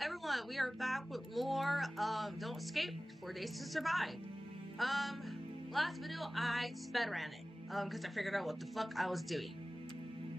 everyone, we are back with more um Don't Escape, Four Days to Survive. Um last video I sped ran it. Um because I figured out what the fuck I was doing.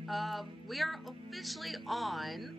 Um we are officially on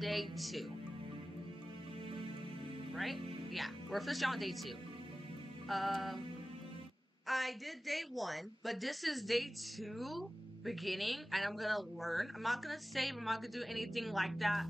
day two. Right? Yeah, we're officially on day two. Um I did day one, but this is day two beginning and I'm gonna learn. I'm not gonna save, I'm not gonna do anything like that.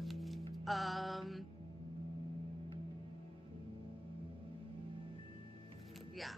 Um Yeah.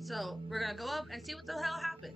So we're gonna go up and see what the hell happened.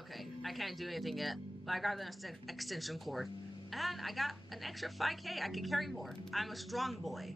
Okay, I can't do anything yet, but I got an extension cord. And I got an extra 5k. I can carry more. I'm a strong boy.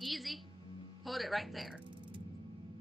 Easy. Hold it right there.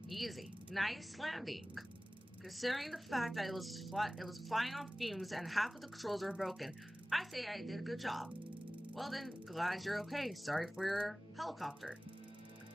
Easy. Nice landing. Considering the fact that it was it was flying on fumes and half of the controls were broken, I say I did a good job. Well then, glad you're okay. Sorry for your helicopter.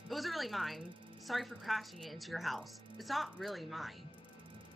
It wasn't really mine. Sorry for crashing it into your house. It's not really mine.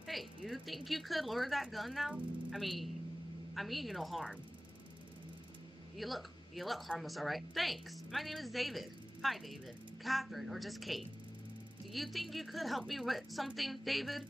Hey, you think you could lower that gun now? I mean, I mean you no harm. You look, you look harmless, all right. Thanks. My name is David. Hi, David. Catherine, or just Kate. Do you think you could help me with something, David?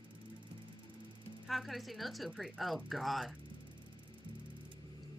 How can I say no to a pre? Oh God.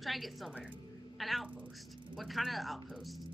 Try and get somewhere. An outpost. What kind of outpost?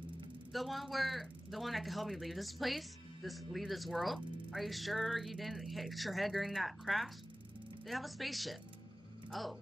The one where the one that could help me leave this place, this leave this world. Are you sure you didn't hit your head during that crash? They have a spaceship. Oh.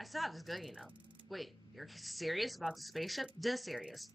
I saw have this gun, you know. Wait, you're serious about the spaceship? Dead serious.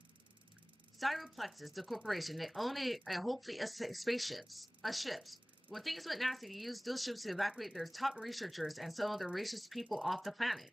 Cyroplexus, the corporation, they own a, a hopefully a spaceships, a ships. When things went nasty, they used those ships to evacuate their top researchers and some of the racist people off the planet.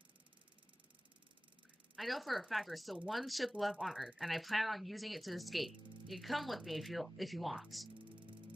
I know for a fact there's still one ship left on Earth, and I plan on using it to escape. You can come with me if you if you want.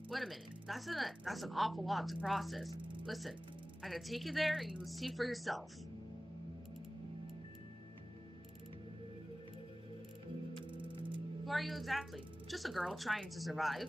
Wait a minute, that's an that's an awful lot to process. Listen, I can take you there, and you will see for yourself. Who are you exactly? Just a girl trying to survive.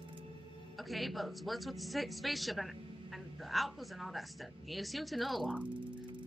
Okay, but what's with the spaceship and and the outpost and all that stuff? You seem to know a lot.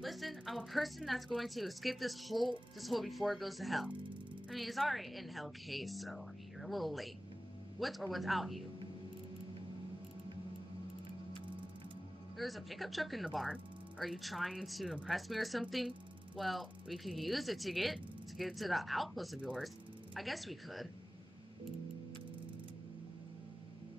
Listen, I'm a person that's going to escape this hole this hole before it goes to hell. I mean, it's already in hell case, so you're a little late. With or without you. There's a pickup truck in the barn. Are you trying to impress me or something? Well, we could use it to get to get to that outpost of yours. I guess we could.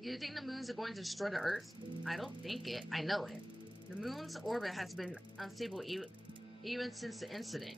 You think the moons are going to destroy the Earth? I don't think it. I know it. The moon's orbit has been unstable even, even since the incident.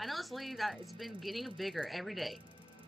I know this lady that it's been getting bigger every day.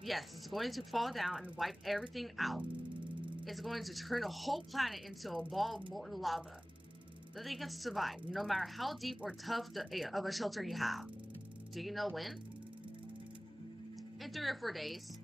Yes, it's going to fall down and wipe everything out. It's going to turn the whole planet into a ball of molten lava. Nothing can survive, no matter how deep or tough the, eh, of a shelter you have. Do you know when? In three or four days.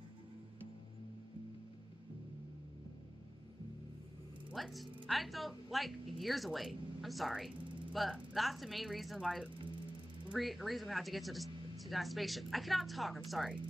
What? I thought like years away. I'm sorry, but that's the main reason why. Re- reason we have to get to this to that spaceship. I cannot talk. I'm sorry.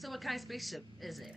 So what kind of spaceship is it?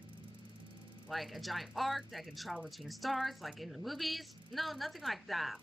Like a giant arc that can travel between stars, like in the movies? No, nothing like that.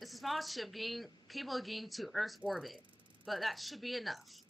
It's a small ship getting capable of getting to Earth's orbit, but that should be enough.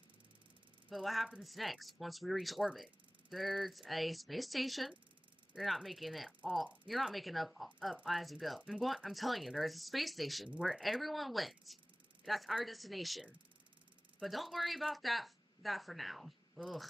But what happens next once we reach orbit? There's a space station. You're not making it all. You're not making up up as you go. I'm going. I'm telling you, there is a space station where everyone went. That's our destination. But don't worry about that. That for now. Ugh.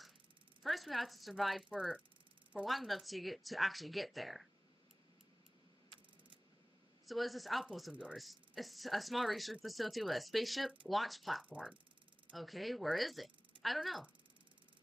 First, we have to survive for for long enough to get to actually get there. So, what is this outpost of yours? It's a small research facility with a spaceship launch platform. Okay, where is it? I don't know.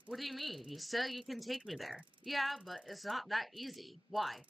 What do you mean? You said you can take me there. Yeah, but it's not that easy. Why?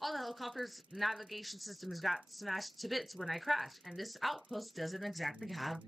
All the helicopter's navigation systems got smashed to bits when I crashed, and this outpost doesn't exactly have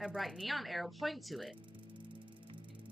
a bright neon arrow pointing to it.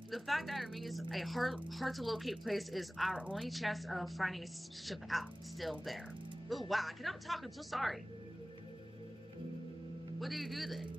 The fact that it remains a hard, hard to locate place is our only chance of finding a ship out still there. Oh wow, I cannot talk, I'm so sorry. What do you do then?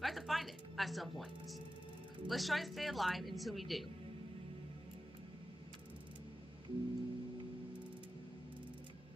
We have to find it at some point. Let's try to stay alive until we do.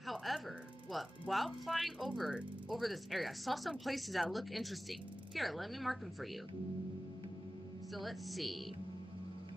However, what while flying over over this area, I saw some places that look interesting. Here, let me mark them for you. So let's see.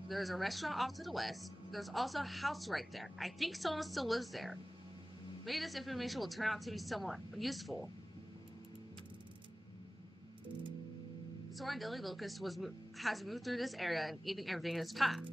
There's a restaurant off to the west. There's also a house right there. I think someone still lives there. Maybe this information will turn out to be somewhat useful. Soren Dilly Locust was has moved through this area and eating everything in its path.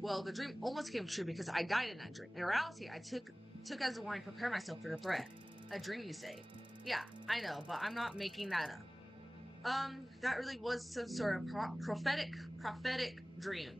Well, the dream almost came true because I died in that dream. In reality, I took took as a warning to prepare myself for the threat. A dream, you say? Yeah, I know, but I'm not making that up. Um, that really was some sort of pro prophetic prophetic dream.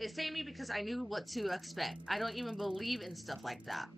It saved me because I knew what to expect. I don't even believe in stuff like that.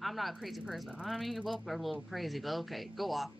I'm not a crazy person. I mean, you both are a little crazy, but okay, go off.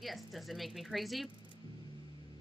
Yes, does it make me crazy?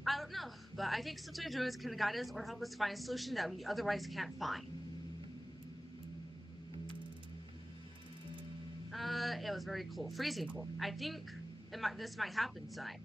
I don't know, but I think sometimes dreams can guide us or help us find a solution that we otherwise can't find. Uh, it was very cool. Freezing cold. I think it might, this might happen tonight.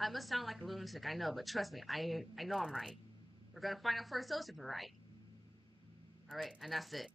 I must sound like a lunatic, I know, but trust me, I I know I'm right. We're gonna find out for ourselves if we're right. Alright, and that's it.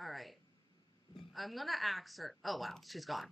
Alright. I'm gonna ask her. Oh, wow. She's gone.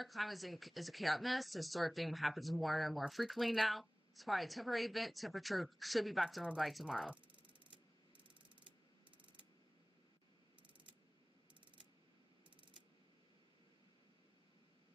Our climate is, is a chaotic mess. This sort of thing happens more and more frequently now. It's probably a temporary event. Temperature should be back to normal by tomorrow.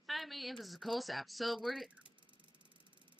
Hi, mean, this is a app. So where did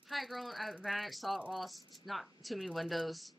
high grown advantage salt lost not too many windows.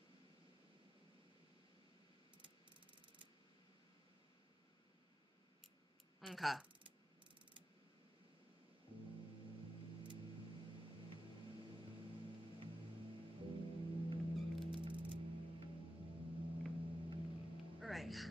Okay.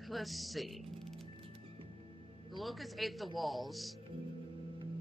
Let's see. The locust ate the walls.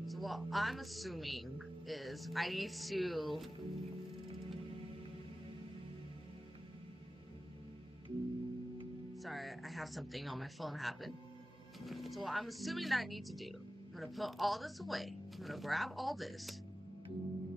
So what I'm assuming is I need to Sorry, I have something on my phone happen. So what I'm assuming that I need to do, I'm gonna put all this away. I'm gonna grab all this. I'm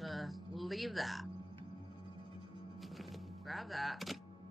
gonna leave that. Grab that.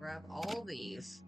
Grab all these.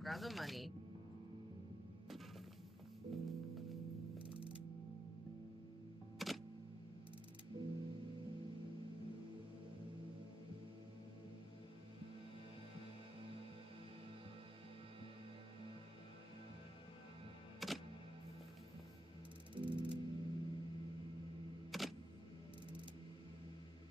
Grab the money.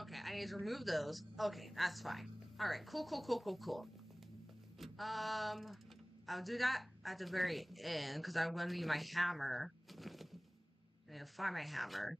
Okay, I need to remove those. Okay, that's fine. Alright, cool, cool, cool, cool, cool. Um, I'll do that at the very end, because I'm going to need my hammer. I need to find my hammer.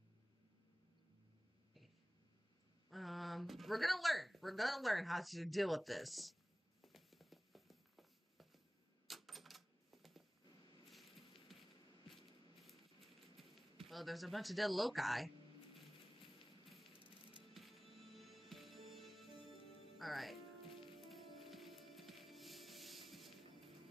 Um, we're gonna learn. We're gonna learn how to deal with this. Well, there's a bunch of dead loci.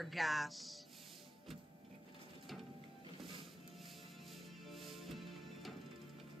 More gas.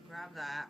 Grab that.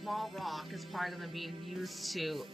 Small rock is probably going to be used to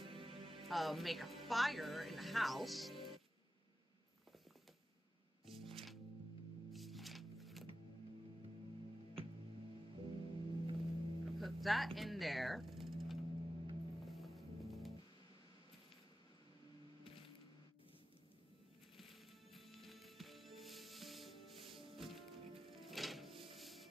uh, make a fire in the house.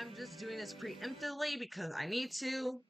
I'm just doing this preemptively because I need to.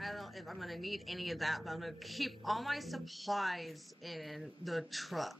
I don't know if I'm gonna need any of that, but I'm gonna keep all my supplies in the truck.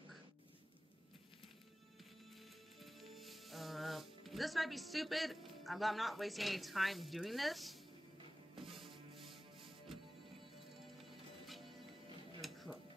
Uh, this might be stupid, uh, but I'm not wasting any time doing this.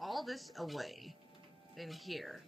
All this away in here.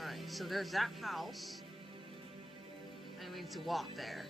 Alright, so there's that house. I need to walk there.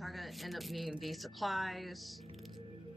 Probably gonna end up needing these supplies.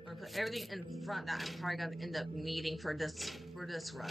I'm gonna put everything in front that I'm probably gonna end up needing for this for this run.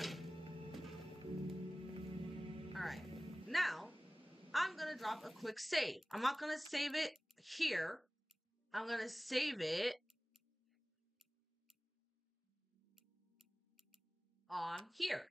Alright. Now, I'm gonna drop a quick save. I'm not gonna save it here. I'm gonna save it on here.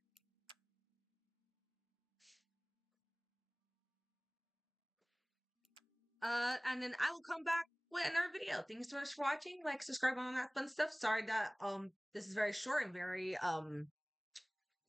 Uh, and then I will come back with another video. Thanks so much for watching. Like, subscribe, all that fun stuff. Sorry that um this is very short and very um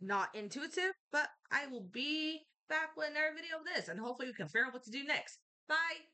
not intuitive, but I will be back with another video of this, and hopefully we can figure out what to do next. Bye.